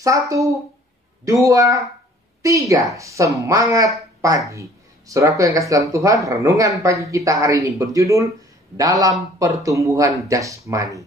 Satu, dua, tiga. Semangat pagi. Saudaraku yang kasih dalam Tuhan, renungan pagi kita hari ini berjudul Dalam Pertumbuhan Jasmani.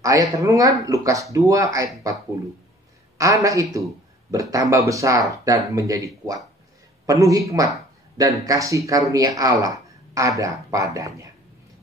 Ayat renungan Lukas 2 ayat 40. Anak itu bertambah besar dan menjadi kuat. Penuh hikmat dan kasih karunia Allah ada padanya.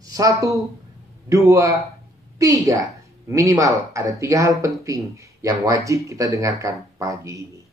Satu, dua, tiga. Minimal ada tiga hal penting yang wajib kita dengarkan pagi ini.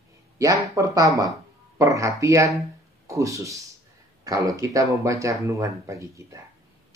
Yang pertama, perhatian khusus. Kalau kita membaca renungan pagi kita,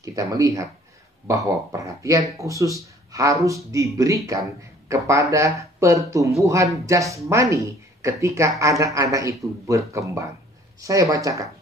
kita melihat bahwa perhatian khusus harus diberikan kepada pertumbuhan jasmani ketika anak-anak itu berkembang. Saya bacakan.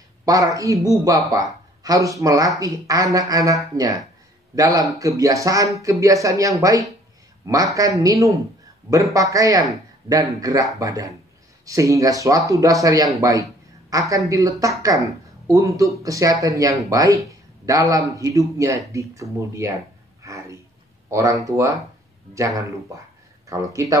Para ibu bapak harus melatih anak-anaknya dalam kebiasaan-kebiasaan yang baik, makan, minum, berpakaian, dan gerak badan, sehingga suatu dasar yang baik akan diletakkan untuk kesehatan yang baik dalam hidupnya di kemudian hari. Orang tua, jangan lupa, kalau kita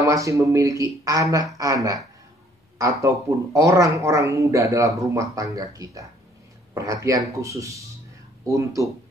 masih memiliki anak-anak ataupun orang-orang muda dalam rumah tangga kita, perhatian khusus untuk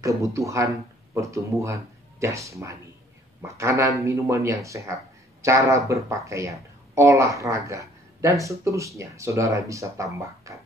kebutuhan pertumbuhan jasmani, makanan, minuman yang sehat, cara berpakaian, olahraga, dan seterusnya. Saudara bisa tambahkan.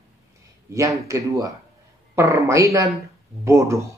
Yang kedua, permainan bodoh.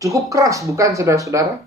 Cukup keras bukan saudara-saudara?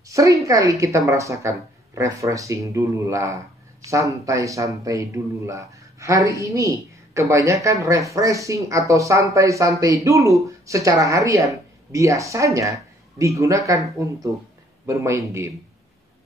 Seringkali kita merasakan refreshing dululah, santai-santai dululah. Hari ini kebanyakan refreshing atau santai-santai dulu secara harian biasanya digunakan untuk bermain game,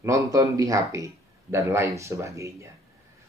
nonton di HP, dan lain sebagainya.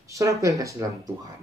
Saudara yang kasih dalam Tuhan,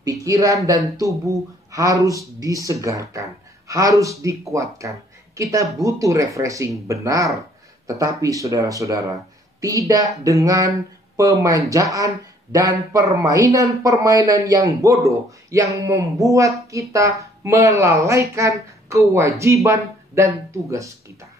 pikiran dan tubuh harus disegarkan, harus dikuatkan. Kita butuh refreshing benar, tetapi saudara-saudara, tidak dengan pemanjaan dan permainan-permainan yang bodoh yang membuat kita melalaikan kewajiban dan tugas kita.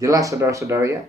Jelas saudara-saudara ya,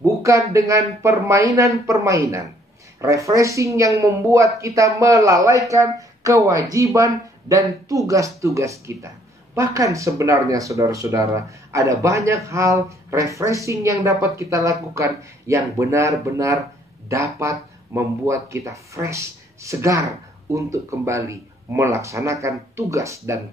bukan dengan permainan-permainan refreshing yang membuat kita melalaikan kewajiban dan tugas-tugas kita. Bahkan sebenarnya saudara-saudara, ada banyak hal refreshing yang dapat kita lakukan yang benar-benar dapat membuat kita fresh, segar untuk kembali melaksanakan tugas dan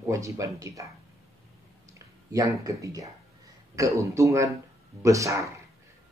kewajiban kita. Yang ketiga, keuntungan besar.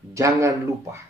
Jangan lupa,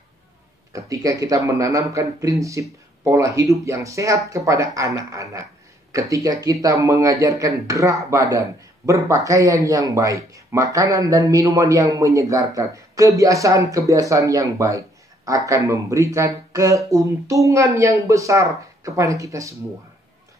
ketika kita menanamkan prinsip pola hidup yang sehat kepada anak-anak, ketika kita mengajarkan gerak badan, berpakaian yang baik, makanan dan minuman yang menyegarkan, kebiasaan-kebiasaan yang baik, akan memberikan keuntungan yang besar kepada kita semua.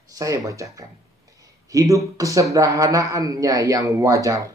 Saya bacakan. Hidup kesederhanaannya yang wajar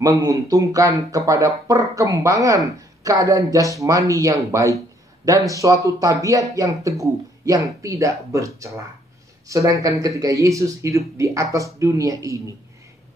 menguntungkan kepada perkembangan keadaan jasmani yang baik dan suatu tabiat yang teguh yang tidak bercela. Sedangkan ketika Yesus hidup di atas dunia ini,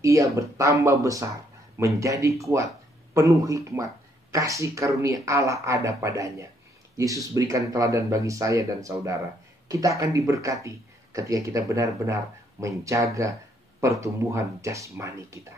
ia bertambah besar, menjadi kuat, penuh hikmat, kasih karunia Allah ada padanya. Yesus berikan teladan bagi saya dan saudara. Kita akan diberkati ketika kita benar-benar menjaga pertumbuhan jasmani kita.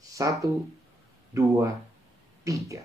Satu, dua, tiga.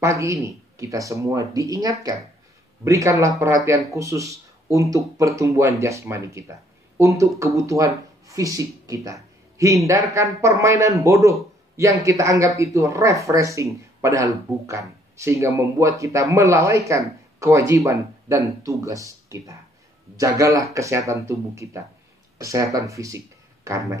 Pagi ini kita semua diingatkan. Berikanlah perhatian khusus untuk pertumbuhan jasmani kita. Untuk kebutuhan fisik kita. Hindarkan permainan bodoh yang kita anggap itu refreshing. Padahal bukan sehingga membuat kita melalaikan kewajiban dan tugas kita. Jagalah kesehatan tubuh kita, kesehatan fisik, karena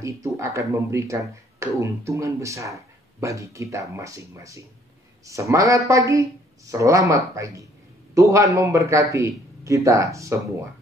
itu akan memberikan keuntungan besar bagi kita masing-masing. Semangat pagi, selamat pagi. Tuhan memberkati kita semua.